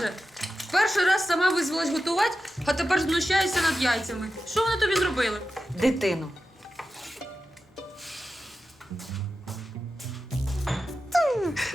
вже. Перший раз сама визвалась готувати, а тепер знущаєшся над яйцями. Що вони тобі зробили? Дитину.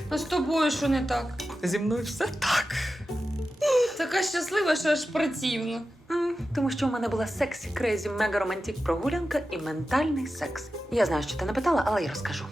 А з тобою що не так? Зі мною все так. Така щаслива, що аж противно. М, Тому що у мене була сексі, крейзі, мега романтик прогулянка і ментальний секс. Я знаю, що ти не питала, але я розкажу.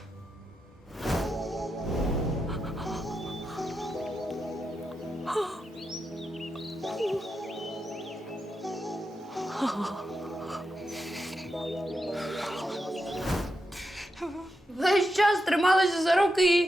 Весь час трималася за руки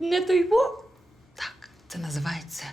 і не той бо. Так, це називається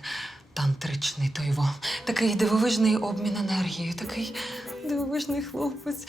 тантричний тойво. Такий дивовижний обмін енергією, такий дивовижний хлопець.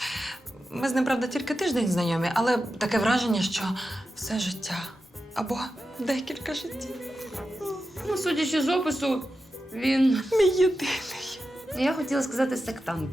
Ми з ним, правда, тільки тиждень знайомі, але таке враження, що все життя або декілька життів. Ну, судячи з опису, він. Мій єдиний. Я хотіла сказати сектант.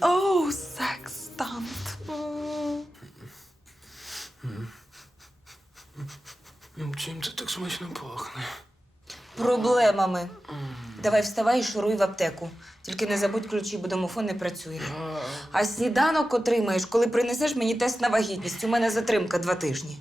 Оу, секстант. Чим це так смачно пахне? Проблемами. Давай вставай і шуруй в аптеку. Тільки не забудь ключі, бо домофон не працює. А сніданок отримаєш, коли принесеш мені тест на вагітність. У мене затримка два тижні.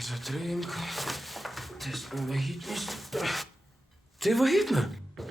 Затримка. Тест на вагітність. Ти вагітна?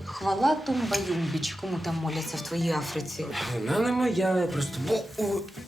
Хвала Тумба-Юмбіч, кому там моляться в твоїй Африці. Вона не моя, я просто був у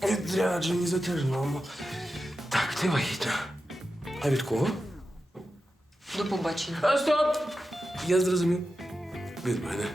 відрядженні затяжному. Так, ти вагітна. А від кого? До побачення. А стоп! Я зрозумів. Від мене.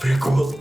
Прикол.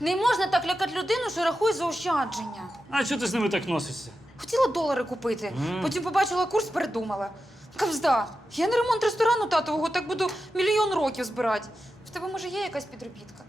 Не можна так лякати людину, що рахує заощадження. А чого ти з ними так носишся? Хотіла долари купити, потім побачила курс, передумала. Кавзда, я на ремонт ресторану татового так буду мільйон років збирати. В тебе може є якась підробітка?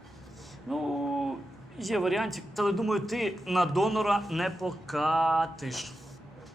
Ну, є варіантик, але думаю, ти на донора не покатиш.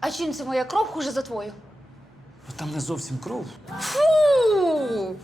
А чим це моя кров хуже за твою? Ну, Там не зовсім кров. Фу!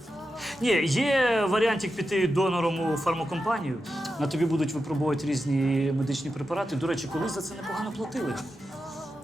Ні, є варіантик піти донором у фармакомпанію. На тобі будуть випробувати різні медичні препарати. До речі, колись за це непогано платили.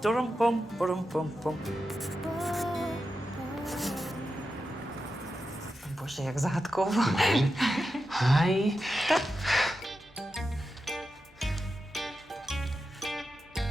Тором-пом, пором-пом-пом. Боже, як загадково. Гай.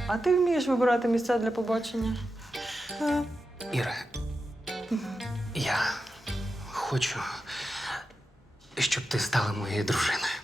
А ти вмієш вибирати місця для побачення? Іра, хочу, щоб ти стала моєю дружиною.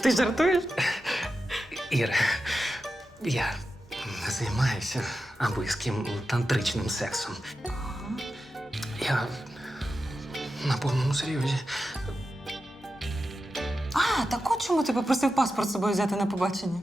Ти жартуєш? Іра, я не займаюся аби з ким тантричним сексом. Я на повному серйозі. А, так от чому ти попросив паспорт з собою взяти на побачення?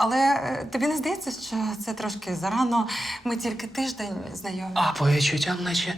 А, Але е, тобі не здається, що це трошки зарано. Ми тільки тиждень знайомі. А по відчуттям, наче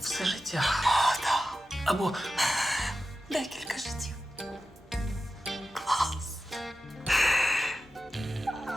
все життя. Або Декілька життів. Клас.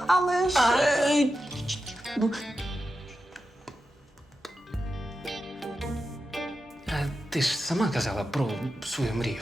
Але ж. е, А ти ж сама казала про свою мрію.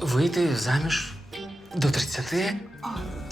Вийти заміж до 30.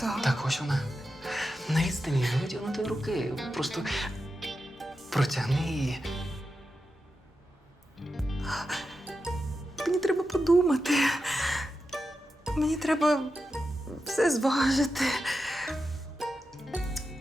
Так. Так ось вона. На відстані витягнути руки. Просто протягни її. Мені треба подумати. Мені треба все зважити.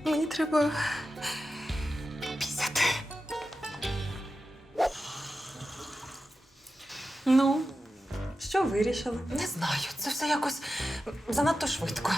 Мені треба попісяти. Ну, що вирішили? Не знаю. Це все якось занадто швидко.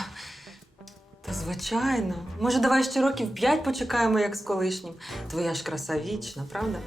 Звичайно. Може, давай ще років п'ять почекаємо, як з колишнім. Твоя ж краса вічна, правда?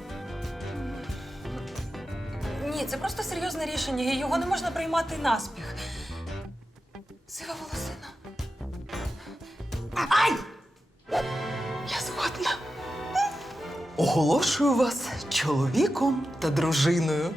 Ні, це просто серйозне рішення, і його не можна приймати наспіх. Сива волосина. Ай! Я згодна. оголошую вас чоловіком та дружиною.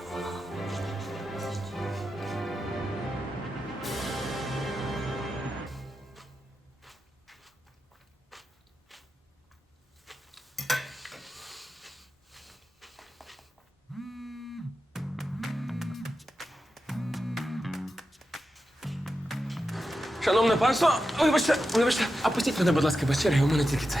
Шановне панство, вибачте, вибачте, а пустіть мене, будь ласка, без черги, у мене тільки це.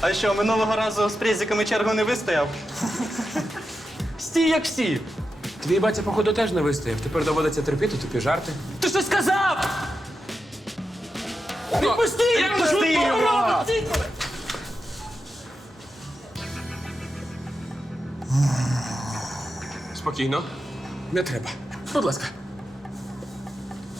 А що, минулого разу з презиками чергу не вистояв? Стій, як стій. Твій батя, походу, теж не вистояв. Тепер доводиться терпіти тупі жарти. Ти що сказав? Відпусти! Я Пусти його! Спокійно. Не треба. Будь ласка.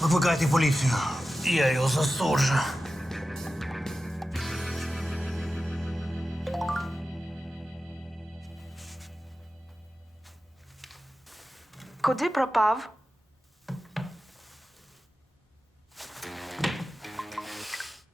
Викликайте поліцію. Я його засуджу. Куди пропав?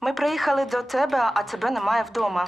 Ми приїхали до тебе, а тебе немає вдома.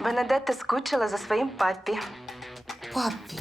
Бенедетта скучила за своїм папі. Папі.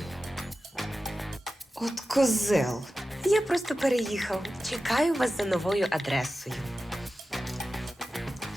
От козел. Я просто переїхав. Чекаю вас за новою адресою.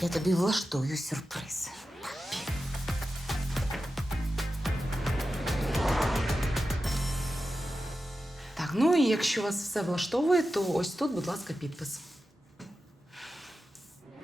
Я тобі влаштую сюрприз. Так, ну і якщо вас все влаштовує, то ось тут, будь ласка, підпис.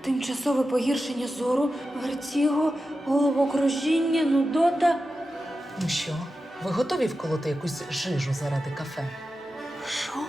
Тимчасове погіршення зору, вертіго, головокружіння, нудота. Ну що, ви готові вколоти якусь жижу заради кафе? Що?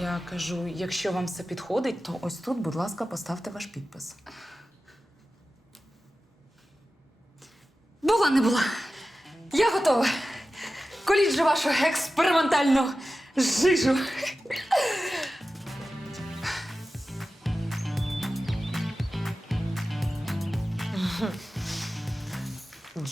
Я кажу, якщо вам все підходить, то ось тут, будь ласка, поставте ваш підпис. Була не була. Я готова. Коліть же вашу експериментальну жижу.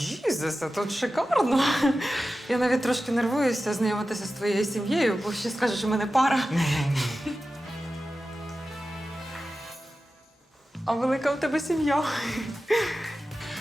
Джізусе, тут шикарно. Я навіть трошки нервуюся знайомитися з твоєю сім'єю, бо ще скажеш, що мене пара. А велика у тебе сім'я.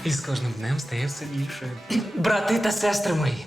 І з кожним днем стає все більше. Брати та сестри мої.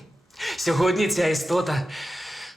Сьогодні ця істота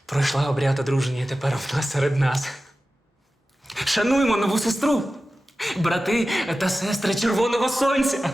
пройшла обряд одруження і тепер вона серед нас. Шануємо нову сестру, брати та сестри Червоного Сонця.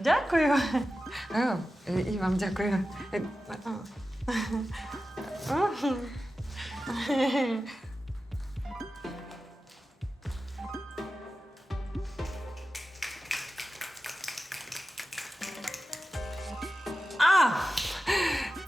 Дякую. О, і вам дякую. А!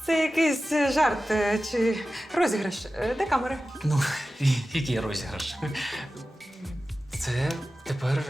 Це якийсь жарт е, чи розіграш. Е, Де камери? Ну, який розіграш? Це тепер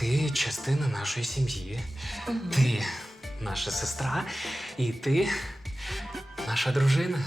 ти частина нашої сім'ї. Ти наша сестра, і ти наша дружина.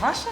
Ваша?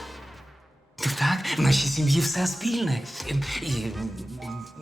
Так, в нашій сім'ї все спільне. І, і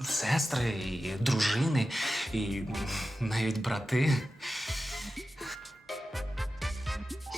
сестри, і дружини, і навіть брати.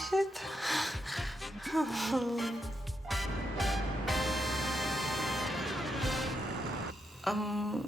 Щит.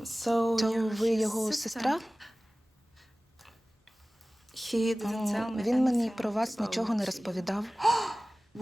So, То ви його сестра? Він мені про вас нічого не розповідав.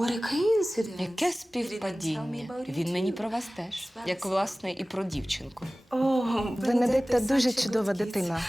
Яке співпадіння? Він мені про вас теж, як власне і про дівчинку. О, Бенедетта дуже чудова дитина.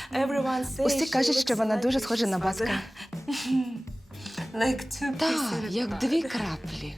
Усі кажуть, що вона дуже схожа на батька. Так, як дві краплі.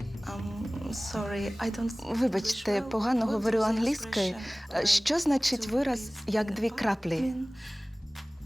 Вибачте, погано говорю англійською. Що значить вираз як дві краплі?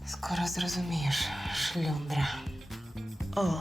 Скоро зрозумієш, шлюндра. О,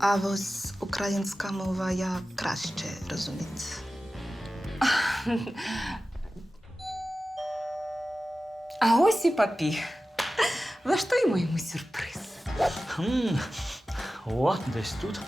а ось українська мова я краще розумію. А ось і папі. Влаштуємо йому сюрприз. Хм. О, десь тут.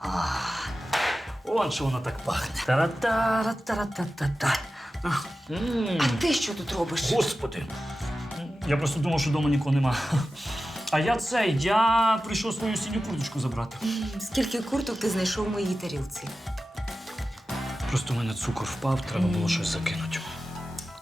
А, Он що воно так пахне. Тара-тара-тара-та-та-та. А ти що тут робиш? Господи. Я просто думав, що вдома нікого нема. А я цей, я прийшов свою синю курточку забрати. Скільки курток ти знайшов в моїй тарілці? Просто у мене цукор впав, треба було щось закинути.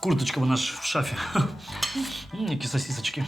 Курточка вона ж в шафі. М, Які сосісочки.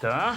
Так.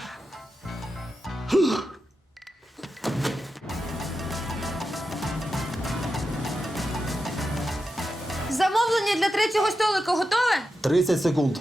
Замовлення для третього столика готове? 30 секунд.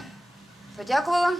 Подякувала.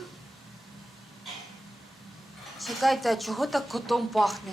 Чекайте, а чого так котом пахне?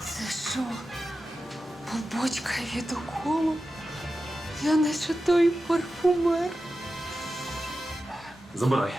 Це що? Побочка від уколу? Я наче той парфумер. Забирай.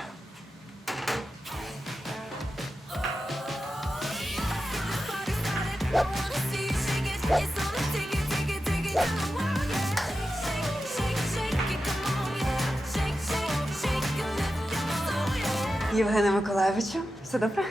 Євгене Миколаєвичу, все добре?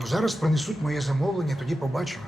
Ну, зараз принесуть моє замовлення, тоді побачимо.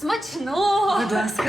Смачного! Будь ласка.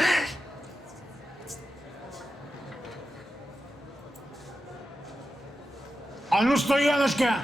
А ну, стояночка!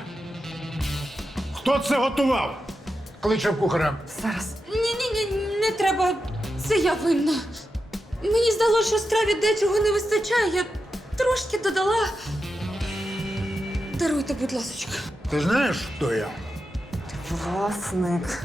Хто це готував? Кличе кухаря. Зараз. Ні-ні-ні, не треба. Це я винна. Мені здалося, що страві дечого не вистачає. Я трошки додала. Даруйте, будь ласочка. Ти знаєш, хто я? Власник.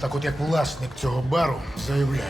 Так от як власник цього бару заявляю,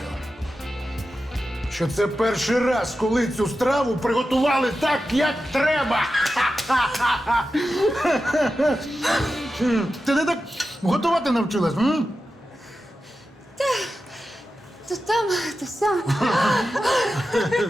що це перший раз, коли цю страву приготували так, як треба. Ти не так готувати навчилась? М? То там, то сям.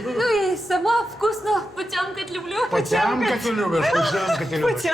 ну і сама вкусно потямкать люблю. Потямка ти любиш, потямка ти любиш.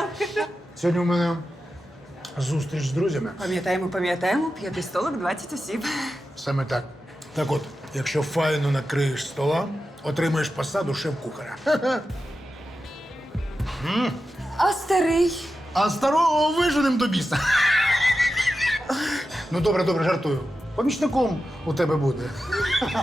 Сьогодні у мене зустріч з друзями. Пам'ятаємо, пам'ятаємо, п'ятий столик, 20 осіб. Саме так. Так от, якщо файно накриєш стола, отримаєш посаду шеф-кухаря. А старий? А старого виженем до біса. ну, добре, добре, жартую. Помічником у тебе буде.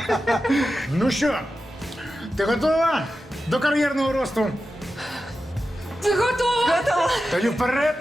ну що, ти готова до кар'єрного росту? Ти готова? Готова. Тоді вперед.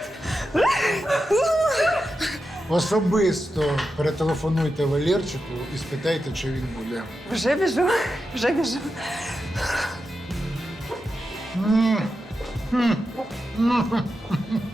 Особисто перетелефонуйте Валерчику і спитайте, чи він буде. Вже біжу, вже біжу.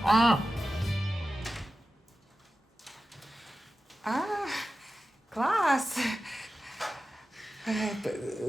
А, А, клас. Е,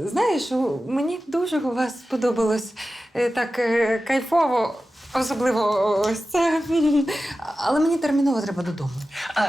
Знаєш, мені дуже у вас сподобалось е, так е, кайфово, особливо ось це. Але мені терміново треба додому. А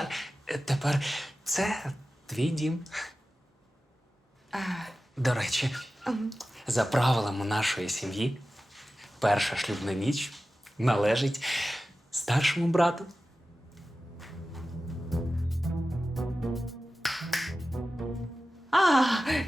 тепер це твій дім. До речі, за правилами нашої сім'ї, перша шлюбна ніч належить старшому брату.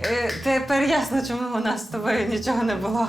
Е, тепер ясно, чому у нас з тобою нічого не було.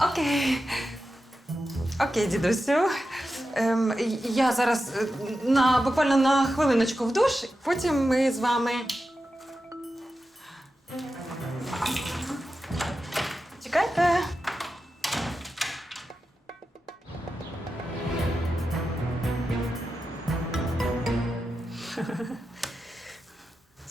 Окей. Окей, дідусю. Ем, я зараз е, на, буквально на хвилиночку в душ, потім ми з вами.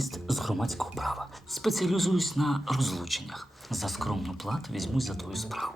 Спеціаліст з громадського права. Спеціалізуюсь на розлученнях. За скромну плату візьмусь за твою справу.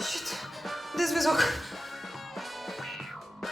Щит. Де зв'язок?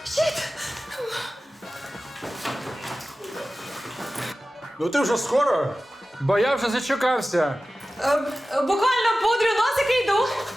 Щит! Ну ти вже скоро? Бо я вже зачекався. Е, буквально пудрю носики йду.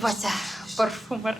Любася, парфумер.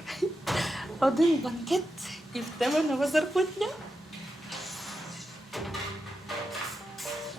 Один банкет і в тебе нова зарплатня.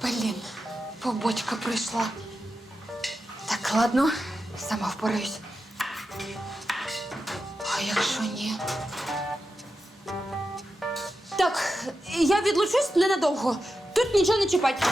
Блін, побочка прийшла. Так, ладно, сама впораюсь. А якщо ні? Так, я відлучусь ненадовго. Тут нічого не чіпать.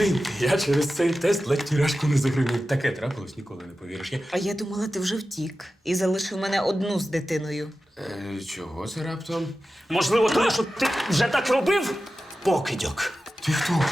Блін, я через цей тест ледь тюряшку не загримів. Таке трапилось, ніколи не повіриш. Я... А я думала, ти вже втік і залишив мене одну з дитиною. Е, чого це раптом? Можливо, тому що ти вже так робив? Покидьок. Ти хто?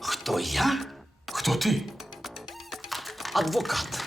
Хто я? Хто ти? Адвокат.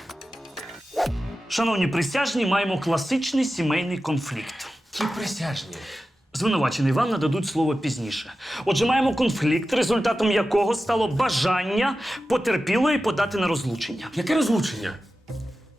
Шановні присяжні, маємо класичний сімейний конфлікт. Ті присяжні. Звинувачений вам нададуть слово пізніше. Отже, маємо конфлікт, результатом якого стало бажання потерпілої подати на розлучення. Яке розлучення?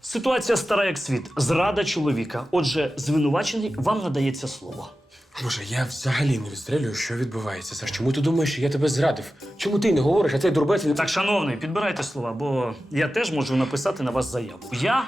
Ситуація стара як світ. Зрада чоловіка. Отже, звинувачений вам надається слово. Боже, я взагалі не відстрелюю, що відбувається. Саш, чому ти думаєш, що я тебе зрадив? Чому ти не говориш, а цей дурбець не Так, шановний, підбирайте слова, бо я теж можу написати на вас заяву. Я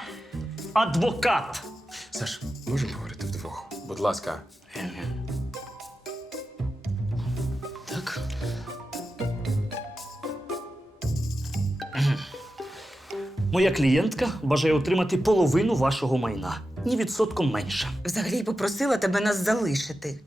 адвокат. Саш, можемо говорити вдвох? Будь ласка. Моя клієнтка бажає отримати половину вашого майна. Ні відсотком менше. Взагалі попросила тебе нас залишити.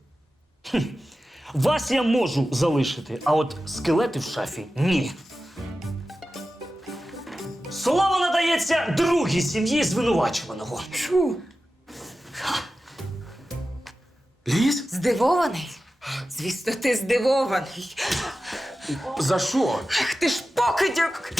Вас я можу залишити, а от скелети в шафі ні. Слово надається другій сім'ї звинувачуваного. Чу. Ліс? Здивований? Звісно, ти здивований. За що? Ах ти ж покидьок!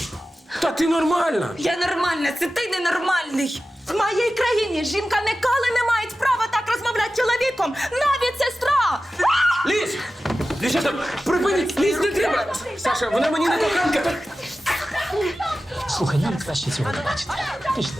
Та ти нормальна! Я нормальна, це ти ненормальний. В моїй країні жінка ніколи не має права так розмовляти з чоловіком, навіть сестра. Ліс! Дівчата, припиніть! Ліс, не треба! Саша, вона мені не коханка! Слухай, нам краще цього не бачити. Пішли.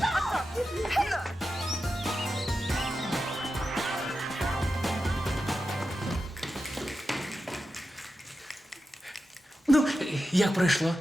Ну, як пройшло?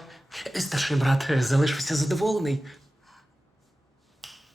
Старший брат залишився задоволений.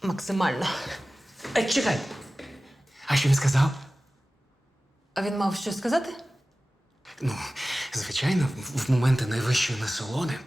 Максимально. Е, чекай. А що він сказав? А він мав щось сказати? Ну, звичайно, в- моменти найвищої насолоди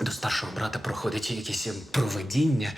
до старшого брата проходить якесь проведіння,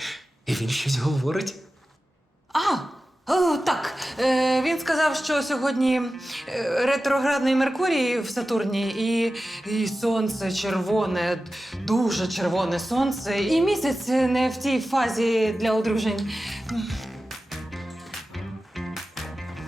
і він щось говорить. А. Е, він сказав, що сьогодні е, ретроградний Меркурій в Сатурні, і, і сонце червоне, дуже червоне сонце, і місяць не в тій фазі для одружень.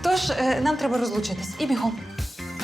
Тож е, нам треба розлучитись і бігом.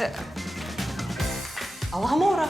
Е, Алгамора.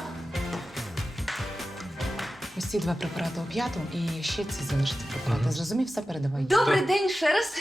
Ось ці два препарати оп'яту і ще ці залишити препарати. Зрозумів, все передавай. Добрий день ще раз.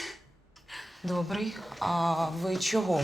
Добрий. А ви чого?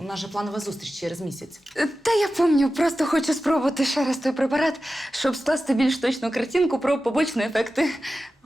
У нас же планова зустріч через місяць. Та я пам'ятаю, просто хочу спробувати ще раз той препарат, щоб скласти більш точну картинку про побочні ефекти.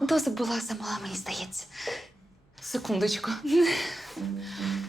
Доза була замала, мені здається. Секундочку.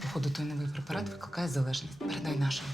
Походу, той новий препарат викликає залежність. Передай нашим.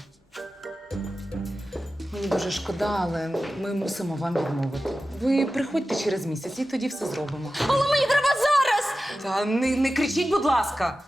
Мені дуже шкода, але ми мусимо вам відмовити. Ви приходьте через місяць і тоді все зробимо. Але мені треба зараз! Та не, не кричіть, будь ласка.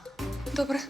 Добре.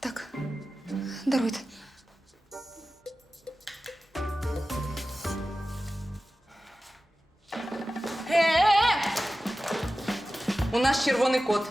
Так, даруйте. Е-е-е! У нас червоний кот.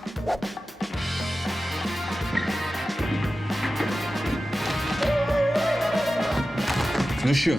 Ну що,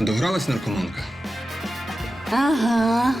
догралась наркоманка? Ага.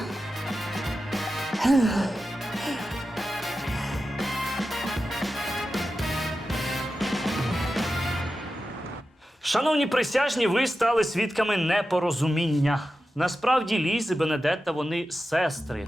Шановні присяжні, ви стали свідками непорозуміння. Насправді Ліз і Бенедетта вони сестри.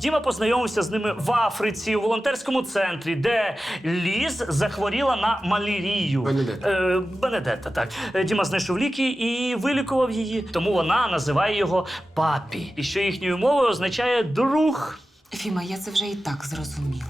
Діма познайомився з ними в Африці у волонтерському центрі, де Ліз захворіла на малярію. Бенедетта. Е, Бенедетта, так. Е, Діма знайшов ліки і вилікував її. Тому вона називає його папі. І що їхньою мовою означає друг. Фіма, я це вже і так зрозуміла.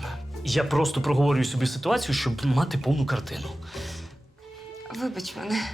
Я просто проговорюю собі ситуацію, щоб мати повну картину. Вибач мене.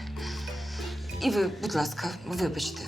І ви, будь ласка, вибачте.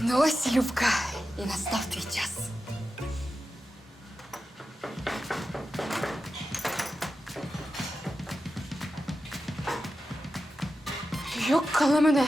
Ну ось, Любка, і настав твій час. Йокала мене.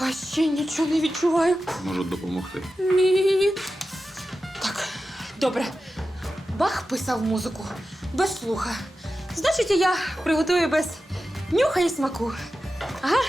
А ще нічого не відчуваю. Можу допомогти. Ні. Так, добре. Бах писав музику без слуха. Значить, і я приготую без нюха і смаку. Ага.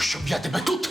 Щоб я тебе тут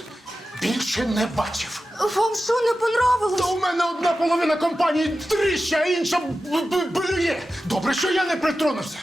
більше не бачив. Вам що не понравилось? Та у мене одна половина компанії тріща, а інша б- б- блює. Добре, що я не притронувся.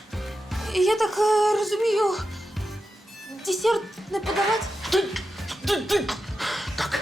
Я так е, розумію, десерт не подавати? Ти, ти, ти. Так,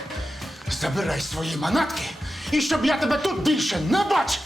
забирай свої манатки, і щоб я тебе тут більше не бачив.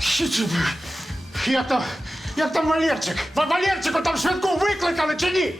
Що це ви? Як там, як там Валерчик? Ва- Валерчику там швидку викликали чи ні?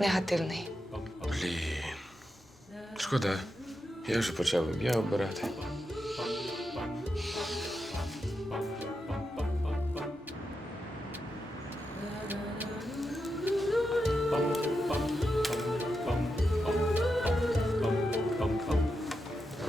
Негативний. Блін. Шкода. Я вже почав я обирати.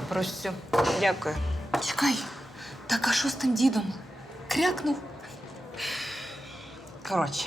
Прощу. Дякую. Чекай, так а що з тим дідом? Крякнув. Коротше.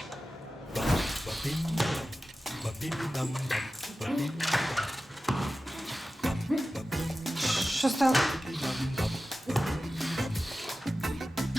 Що стало?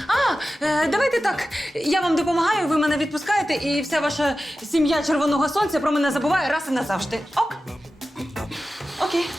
А, е, давайте так. Я вам допомагаю, ви мене відпускаєте, і вся ваша сім'я Червоного Сонця про мене забуває раз і назавжди. Ок. Окей.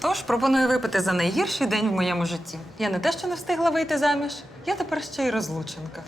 Тож пропоную випити за найгірший день в моєму житті. Я не те, що не встигла вийти заміж, я тепер ще й розлученка.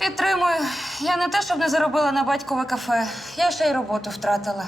Підтримую. Я не те, щоб не заробила на батькове кафе. Я ще й роботу втратила.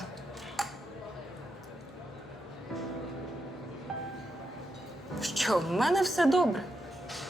Що, в мене все добре.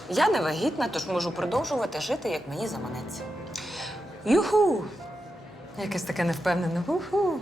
Я не вагітна, тож можу продовжувати жити, як мені заманеться. Юху! Якесь таке невпевнене. Уху.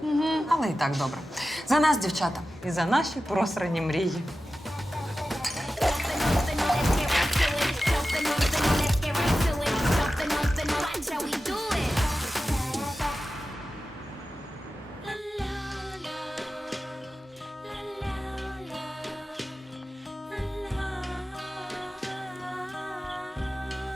Але і так добре. За нас, дівчата, і за наші просрані мрії.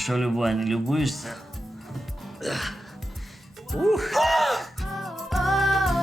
Що, Любань, не любуєшся?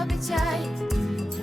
Обіцяй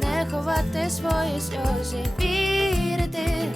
не ховати свої сльози, вірити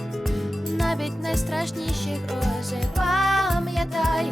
навіть найстрашніші грози. Пам'ятай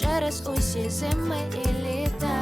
через усі зими і літа.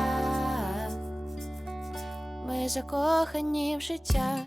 Ми закохані в життя.